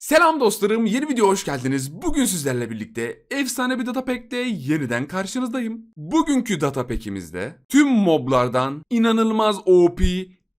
Selam dostlarım, yeni video hoş geldiniz. Bugün sizlerle birlikte efsane bir datapack'te yeniden karşınızdayım. Bugünkü datapack'imizde tüm moblardan inanılmaz OP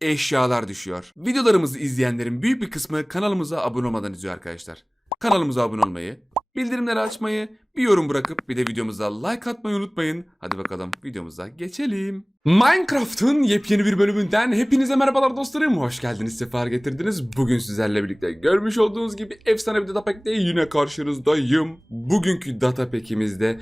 eşyalar düşüyor. Videolarımızı izleyenlerin büyük bir kısmı kanalımıza abone olmadan izliyor arkadaşlar. Kanalımıza abone olmayı, bildirimleri açmayı, bir yorum bırakıp bir de videomuza like atmayı unutmayın. Hadi bakalım videomuza geçelim. Minecraft'ın yepyeni bir bölümünden hepinize merhabalar dostlarım. Hoş geldiniz, sefer getirdiniz. Bugün sizlerle birlikte görmüş olduğunuz gibi efsane bir datapack'te yine karşınızdayım. Bugünkü datapack'imizde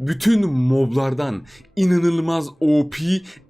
bütün moblardan inanılmaz OP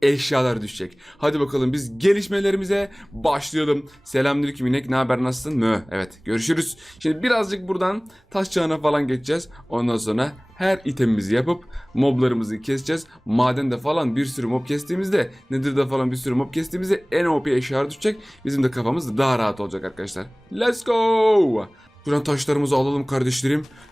eşyalar düşecek. Hadi bakalım biz gelişmelerimize başlayalım. Selamünaleyküm inek, ne haber nasılsın? Mö. Evet, görüşürüz. Şimdi birazcık buradan taş çağına falan geçeceğiz. Ondan sonra her itemimizi yapıp moblarımızı keseceğiz. Madende falan bir sürü mob kestiğimizde, Nether'da falan bir sürü mob kestiğimizde en OP eşyalar düşecek. Bizim de kafamız daha rahat olacak arkadaşlar. Let's go! Şuradan taşlarımızı alalım kardeşlerim.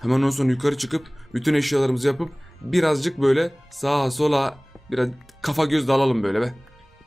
Hemen ondan sonra yukarı çıkıp bütün eşyalarımızı yapıp birazcık böyle sağa sola biraz kafa göz dalalım böyle be.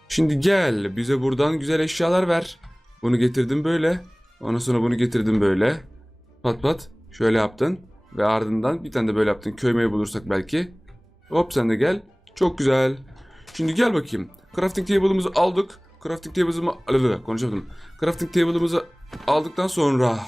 Şimdi gel bize buradan güzel eşyalar ver. Bunu getirdim böyle. Ondan sonra bunu getirdim böyle. Pat pat. Şöyle yaptın. Ve ardından bir tane de böyle yaptın. Köymeyi bulursak belki. Hop sen de gel. Çok güzel. Şimdi gel bakayım. Crafting table'ımızı aldık. Crafting table'ımızı... Konuşamadım. Crafting table'ımızı aldıktan sonra...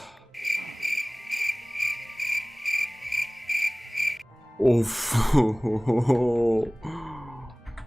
Of.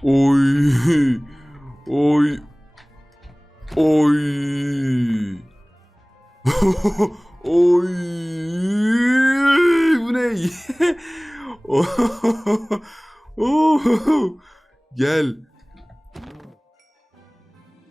Oy. Oy. Oy. Oy. Bu ne? Oh. Gel.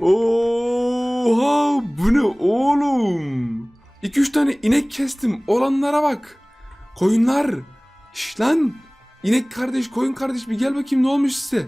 Oha bu ne oğlum? 2-3 tane inek kestim. Olanlara bak. Koyunlar. Şş lan. İnek kardeş, koyun kardeş bir gel bakayım ne olmuş size?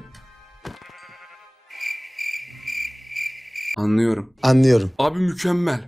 Anlıyorum. Anlıyorum. Abi mükemmel.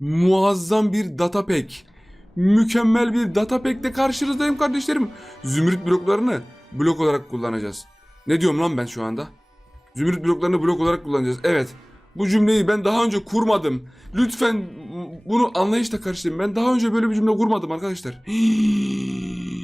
Muazzam bir data pack. Mükemmel bir data pack'le karşınızdayım kardeşlerim. Zümrüt bloklarını blok olarak kullanacağız. Ne diyorum lan ben şu anda? Zümrüt bloklarını blok olarak kullanacağız. Evet. Bu cümleyi ben daha önce kurmadım. Lütfen bunu anlayışla karşılayın. Ben daha önce böyle bir cümle kurmadım arkadaşlar.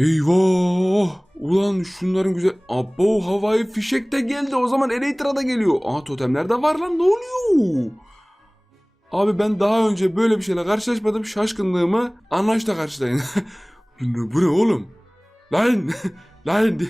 Eyvah! Ulan şunların güzel... Abo havai fişek de geldi. O zaman Elytra da geliyor. Aa totemler de var lan. Ne oluyor? Abi ben daha önce böyle bir şeyle karşılaşmadım. Şaşkınlığımı anlayışla karşılayın. bu, ne oğlum? Lan! lan!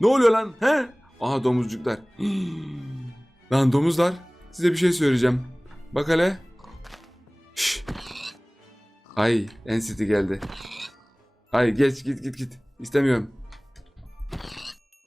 ne oluyor lan? He? Aha domuzcuklar. lan domuzlar. Size bir şey söyleyeceğim. Bak hele. Ay NCT geldi. Hayır geç git git git. İstemiyorum.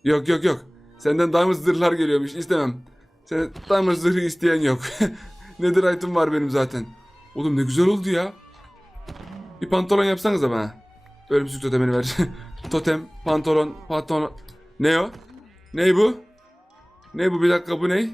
Yok yok yok. Senden diamond zırhlar geliyormuş. İstemem. Sen diamond zırhı isteyen yok. Nedir item var benim zaten. Oğlum ne güzel oldu ya. Bir pantolon yapsanız da bana. Ölümsüz totemini ver. Totem, pantolon, pantolon. Ne o? Ne bu? Ne bu bir dakika bu ne?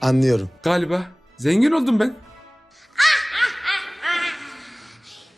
Anlıyorum. Galiba zengin oldum ben.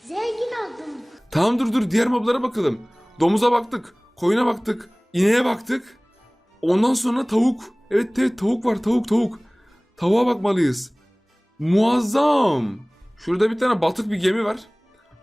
Zengin oldum. Tamam dur dur diğer moblara bakalım. Domuza baktık. Koyuna baktık. ineğe baktık. Ondan sonra tavuk. Evet evet tavuk var tavuk tavuk. Tavuğa bakmalıyız. Muazzam. Şurada bir tane batık bir gemi var.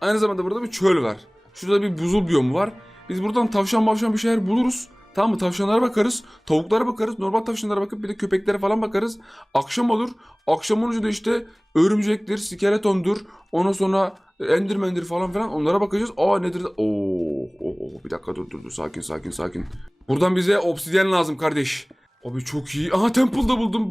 Aynı zamanda burada bir çöl var. Şurada bir buzul biyomu var. Biz buradan tavşan mavşan bir şeyler buluruz. Tamam mı? Tavşanlara bakarız. Tavuklara bakarız. Normal tavşanlara bakıp bir de köpeklere falan bakarız. Akşam olur. Akşam olunca da işte örümcektir, skeletondur. Ondan sonra endermendir falan filan onlara bakacağız. Aa nedir? Oo, oo, oo, bir dakika dur dur dur sakin sakin sakin. Buradan bize obsidyen lazım kardeş. Abi çok iyi. Aha temple da buldum.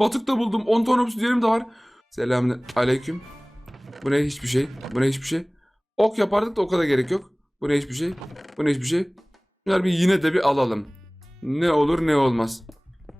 Batık da buldum. 10 tane obsidyenim de var. Selamün aleyküm. Bu ne hiçbir şey. Bu ne hiçbir şey. Ok yapardık da o kadar gerek yok. Bu ne hiçbir şey. Bu ne hiçbir şey. Bunları bir yine de bir alalım. Ne olur ne olmaz.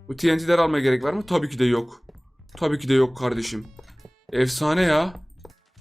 Bu TNT'ler almaya gerek var mı? Tabii ki de yok. Tabii ki de yok kardeşim. Efsane ya.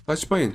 Kaçmayın.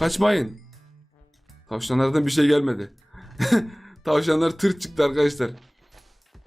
Kaçmayın. Tavşanlardan bir şey gelmedi. Tavşanlar tır çıktı arkadaşlar.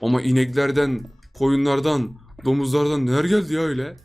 Ama ineklerden, koyunlardan, domuzlardan neler geldi ya öyle.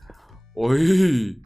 Oy.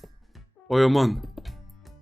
Oy aman.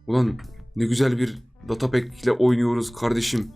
Ulan ne güzel bir datapack ile oynuyoruz kardeşim.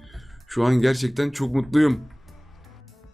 Şu an gerçekten çok mutluyum.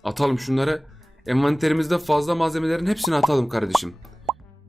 Atalım şunları. Envanterimizde fazla malzemelerin hepsini atalım kardeşim.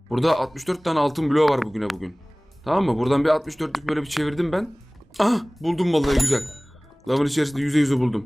Burada 64 tane altın bloğu var bugüne bugün. Tamam mı? Buradan bir 64'lük böyle bir çevirdim ben. Aha buldum vallahi güzel. Lavın içerisinde yüze yüze buldum.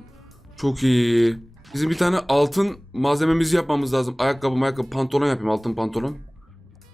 Çok iyi. Bizim bir tane altın malzememizi yapmamız lazım. Ayakkabı ayakkabı pantolon yapayım altın pantolon.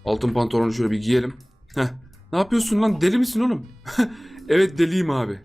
Altın pantolonu şöyle bir giyelim. Heh. Ne yapıyorsun lan deli misin oğlum? evet deliyim abi.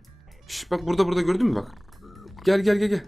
Şş, bak burada burada gördün mü bak. Gel gel gel gel.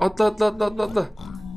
Atla atla atla atla atla.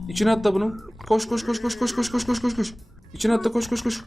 İçine atla bunun. Koş koş koş koş koş koş koş koş koş koş. İçine atla koş koş koş.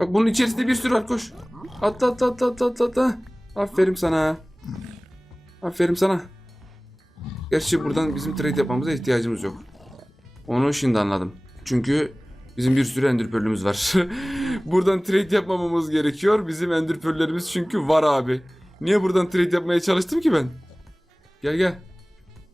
Bak bunun içerisinde bir sürü var koş. Atla atla atla atla atla atla. Aferin sana. Aferin sana. Gerçi buradan bizim trade yapmamıza ihtiyacımız yok. Onu şimdi anladım. Çünkü bizim bir sürü ender pearl'ümüz var. buradan trade yapmamamız gerekiyor. Bizim ender pearl'lerimiz çünkü var abi. Niye buradan trade yapmaya çalıştım ki ben? Gel gel.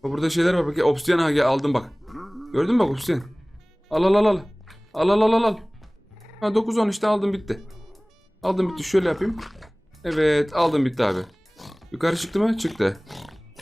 Bak burada şeyler var bak. Obsidian ha aldım bak. Gördün mü bak obsidian. Al al al al. Al al al al al. Ha 9-10 işte aldım bitti. Aldım bitti şöyle yapayım. Evet aldım bitti abi. Yukarı çıktı mı? Çıktı.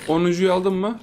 10.yu aldım mı?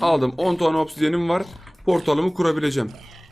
Aldım. 10 tane obsidiyenim var. Portalımı kurabileceğim.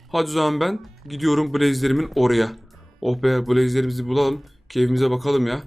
Hadi o zaman ben gidiyorum blazlerimin oraya. Oh be blazlerimizi bulalım. Keyfimize bakalım ya.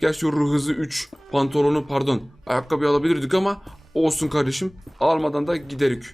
Gerçi ruh hızı 3 pantolonu pardon ayakkabı alabilirdik ama olsun kardeşim. Almadan da giderik.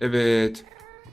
Evet.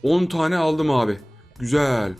10 tane aldım abi. Güzel.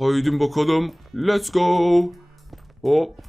Haydi bakalım. Let's go. Hop.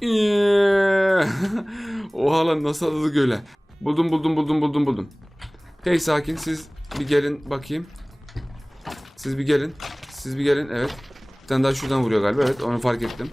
Oha lan nasıl adı öyle. Buldum buldum buldum buldum buldum. Hey sakin siz bir gelin bakayım. Siz bir gelin. Siz bir gelin evet. Bir tane daha şuradan vuruyor galiba evet onu fark ettim.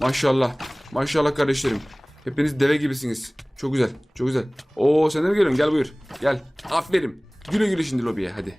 Maşallah. Maşallah kardeşlerim. Hepiniz deve gibisiniz. Çok güzel. Çok güzel. Oo sen de mi geliyorsun? Gel buyur. Gel. Aferin. Güle güle şimdi lobiye hadi.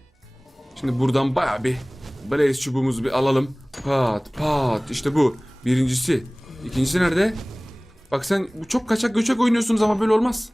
Şimdi buradan baya bir blaze çubuğumuzu bir alalım. Pat pat işte bu. Birincisi. İkincisi nerede? Bak sen bu çok kaçak göçek oynuyorsunuz ama böyle olmaz.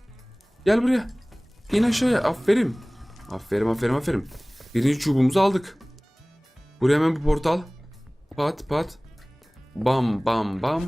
Gel buraya. İn aşağıya. Aferin. Aferin aferin aferin. Birinci çubuğumuzu aldık. Buraya hemen bir portal. Pat pat. Bam bam bam.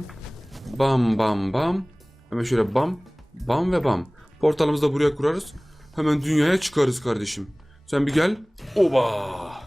Bam bam bam. Hemen şöyle bam. Bam ve bam. Portalımızı da buraya kurarız. Hemen dünyaya çıkarız kardeşim. Sen bir gel. Oba.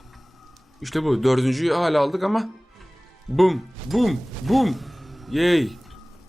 İşte bu. Dördüncüyü hala aldık ama. Bum. Bum. Bum. Yay.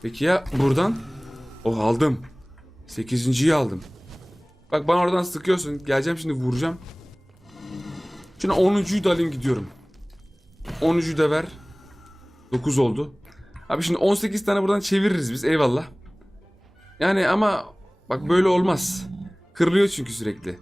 Peki ya buradan? Oh aldım. Sekizinciyi aldım. Bak bana oradan sıkıyorsun. Geleceğim şimdi vuracağım. Şimdi onuncuyu da alayım gidiyorum. Onuncuyu da ver. 9 oldu. Abi şimdi 18 tane buradan çeviririz biz eyvallah. Yani ama bak böyle olmaz. Kırılıyor çünkü sürekli.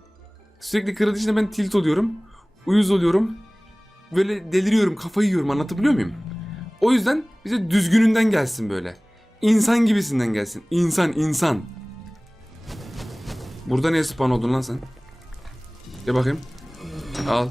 Sürekli kırıldığı için ben tilt oluyorum. Uyuz oluyorum. Böyle deliriyorum kafayı yiyorum anlatabiliyor muyum? O yüzden bize düzgününden gelsin böyle. İnsan gibisinden gelsin. İnsan insan. Burada niye spawn oldun lan sen? Gel bakayım. Al.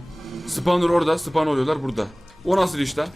Spawner orada, spawn oluyorlar burada. O nasıl işte?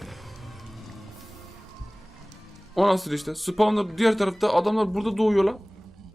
O nasıl işte? Spawner diğer tarafta, adamlar burada doğuyorlar.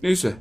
Neyse.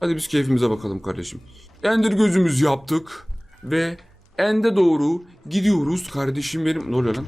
Hadi biz keyfimize bakalım kardeşim. Ender gözümüz yaptık. Ve ende doğru gidiyoruz kardeşim benim. Ne oluyor lan?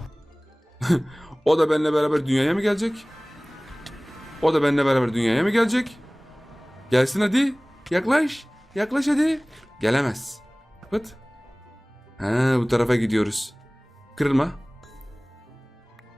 o da benimle beraber dünyaya mı gelecek? O da benimle beraber dünyaya mı gelecek? Gelsin hadi. Yaklaş. Yaklaş hadi. Gelemez. Pıt. Ha bu tarafa gidiyoruz. Kırılma.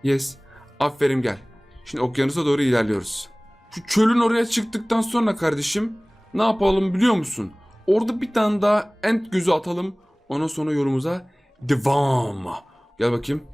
Yes. Aferin gel. Şimdi okyanusa doğru ilerliyoruz. Şu çölün oraya çıktıktan sonra kardeşim ne yapalım biliyor musun? Orada bir tane daha ent gözü atalım. Ondan sonra yolumuza devam. Gel bakayım.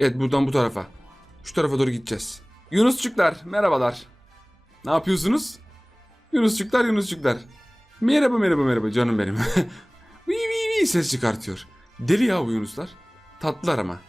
Evet buradan bu tarafa. Şu tarafa doğru gideceğiz. Yunusçuklar merhabalar. Ne yapıyorsunuz? Yunusçuklar Yunusçuklar. Merhaba merhaba merhaba canım benim. Vii vii vii ses çıkartıyor. Deli ya bu Yunuslar. Tatlılar ama.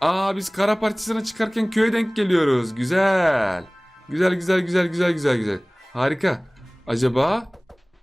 Aa biz kara partisine çıkarken köye denk geliyoruz. Güzel. Güzel güzel güzel güzel güzel güzel. Harika. Acaba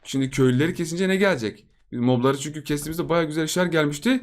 şimdi köylüleri kesince ne gelecek? Biz mobları çünkü kestiğimizde baya güzel işler gelmişti.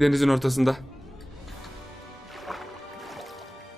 Denizin ortasında.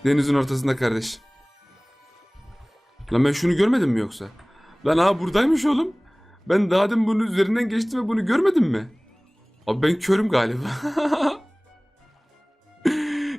Denizin ortasında kardeş. Lan ben şunu görmedim mi yoksa? Lan ha buradaymış oğlum. Ben daha demin bunun üzerinden geçtim ve bunu görmedim mi? Abi ben körüm galiba.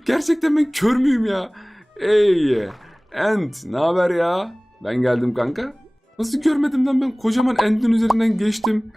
Gerçekten ben kör müyüm ya? Ey Ent ne haber ya? Ben geldim kanka. Nasıl görmedim lan ben kocaman endin üzerinden geçtim.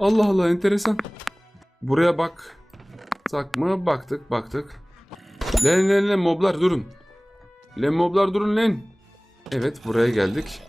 Allah Allah enteresan. Buraya bak. Sak mı? Baktık baktık. Len len len moblar durun. Len moblar durun len. Evet buraya geldik.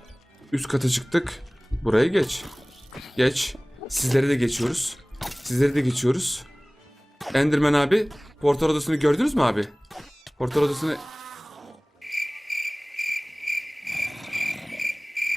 Üst kata çıktık. Buraya geç. Geç. Sizleri de geçiyoruz. Sizleri de geçiyoruz. Enderman abi portal odasını gördünüz mü abi? Portal odasını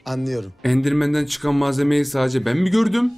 Anlıyorum. Enderman'den çıkan malzemeyi sadece ben mi gördüm?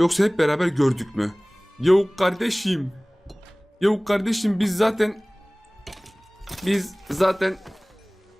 Yoksa hep beraber gördük mü? Yok kardeşim. Yok kardeşim biz zaten biz zaten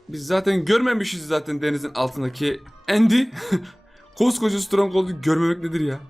biz zaten görmemişiz zaten denizin altındaki Andy. Koskoca Stronghold'u görmemek nedir ya?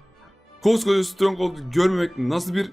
Koskoca Stronghold'u görmemek nasıl bir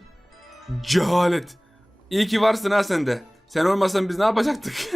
cehalet. İyi ki varsın ha sen de. Sen olmasan biz ne yapacaktık?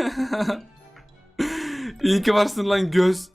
İyi ki varsın lan göz.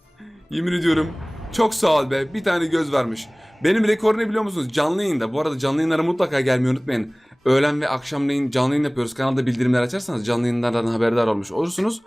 Yemin ediyorum. Çok sağ ol be. Bir tane göz varmış. Benim rekor ne biliyor musunuz? Canlı yayında. Bu arada canlı yayınlara mutlaka gelmeyi unutmayın. Öğlen ve akşamleyin canlı yayın yapıyoruz. Kanalda bildirimler açarsanız canlı yayınlardan haberdar olmuş olursunuz.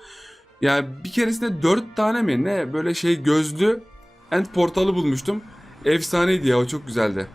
Yani bir keresinde 4 tane mi ne böyle şey gözlü end portalı bulmuştum. Efsaneydi ya o çok güzeldi.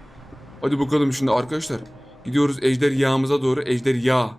Hadi bakalım şimdi arkadaşlar. Gidiyoruz ejder yağımıza doğru. Ejder yağ.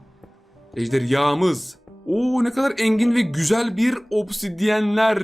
Ejder yağımız. Oo ne kadar engin ve güzel bir obsidyenler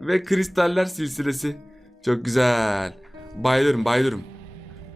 ve kristaller silsilesi. Çok güzel. Bayılırım bayılırım.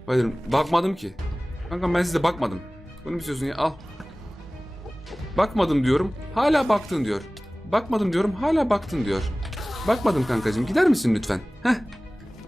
Bayılırım. Bakmadım ki. Kanka ben size bakmadım. Bunu mu istiyorsun ya al. Bakmadım diyorum. Hala baktın diyor. Bakmadım diyorum. Hala baktın diyor. Bakmadım kankacığım. Gider misin lütfen? Heh.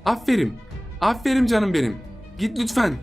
Aferin. Aferin canım benim. Git lütfen.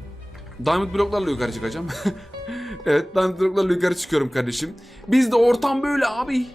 Diamond bloklarla yukarı çıkacağım. evet diamond bloklarla yukarı çıkıyorum kardeşim. Bizde ortam böyle abi.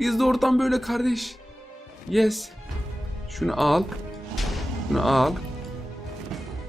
Bizde ortam böyle kardeş. Yes. Şunu al. Şunu al.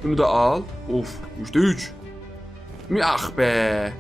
Bunu da al. Of. Üçte üç. Mi ah be.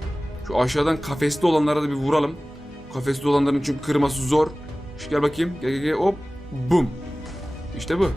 Şu aşağıdan kafeste olanlara da bir vuralım. Kafeste olanların çünkü kırması zor. Şu gel bakayım. Gel gel gel. Hop. Bum. İşte bu.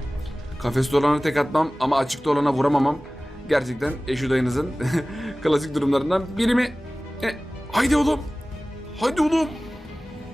Kafeste olana tek atmam ama açıkta olana vuramamam. Gerçekten Eşu dayınızın klasik durumlarından biri mi? E, haydi oğlum. Haydi oğlum.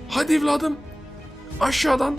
Hadi evladım. Aşağıdan.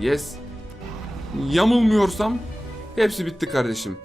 Yes. Yamulmuyorsam hepsi bitti kardeşim.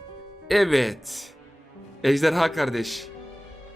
Evet. Ejderha kardeş.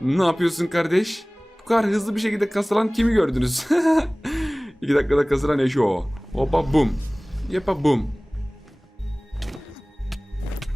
Ne yapıyorsun kardeş? Bu kadar hızlı bir şekilde kasılan kimi gördünüz? İki dakikada kasılan eşi o. Hoppa bum. Yapa bum.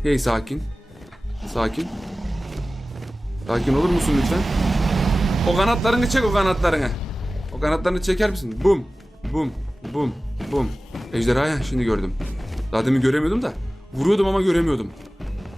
Hey sakin. Sakin. Sakin olur musun lütfen? O kanatlarını çek o kanatlarını. O kanatlarını çeker misin? Bum. Bum. Bum. Bum. Ejderhaya şimdi gördüm. Daha demin göremiyordum da. Vuruyordum ama göremiyordum.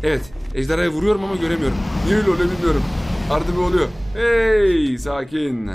Evet. Ejderhaya vuruyorum ama göremiyorum. Niye öyle oluyor bilmiyorum. Arada bir oluyor. Hey sakin.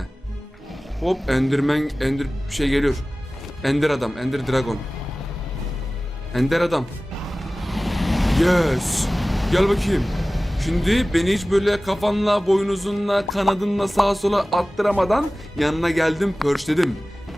Hop Enderman Ender şey geliyor. Ender adam, Ender Dragon. Ender adam. Yes. Gel bakayım. Şimdi beni hiç böyle kafanla, boynuzunla, kanadınla sağa sola attıramadan yanına geldim, pörçledim.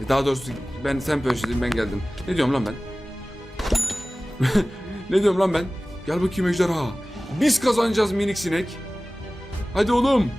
Daha doğrusu ben sen pörçledin, ben geldim. Ne diyorum lan ben? ne diyorum lan ben? Gel bakayım ejderha. Biz kazanacağız minik sinek. Hadi oğlum.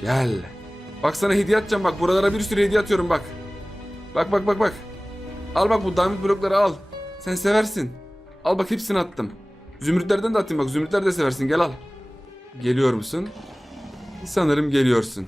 Gel. Bak sana hediye atacağım bak. Buralara bir sürü hediye atıyorum bak. Bak bak bak bak. Al bak bu diamond blokları al. Sen seversin. Al bak hepsini attım. Zümrütlerden de atayım bak. Zümrütler de seversin. Gel al. Geliyor musun? Sanırım geliyorsun.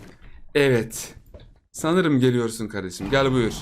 Evet. Sanırım geliyorsun kardeşim. Gel buyur.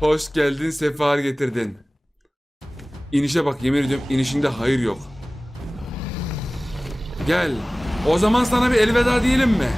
Hoş geldin, sefa getirdin. İnişe bak yemin ediyorum inişinde hayır yok. Gel. O zaman sana bir elveda diyelim mi?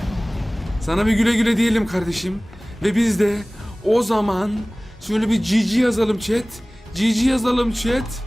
Sana bir güle güle diyelim kardeşim. Ve biz de o zaman şöyle bir GG yazalım chat. GG yazalım chat.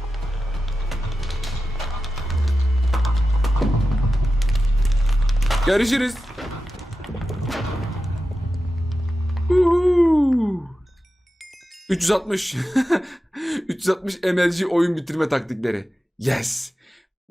Görüşürüz. Uhu. 360. 360 MLG oyun bitirme taktikleri. Yes.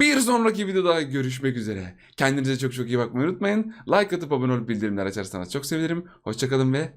Bir sonraki videoda görüşmek üzere. Kendinize çok çok iyi bakmayı unutmayın. Like atıp abone olup bildirimler açarsanız çok sevinirim. Hoşçakalın ve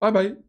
bay bay.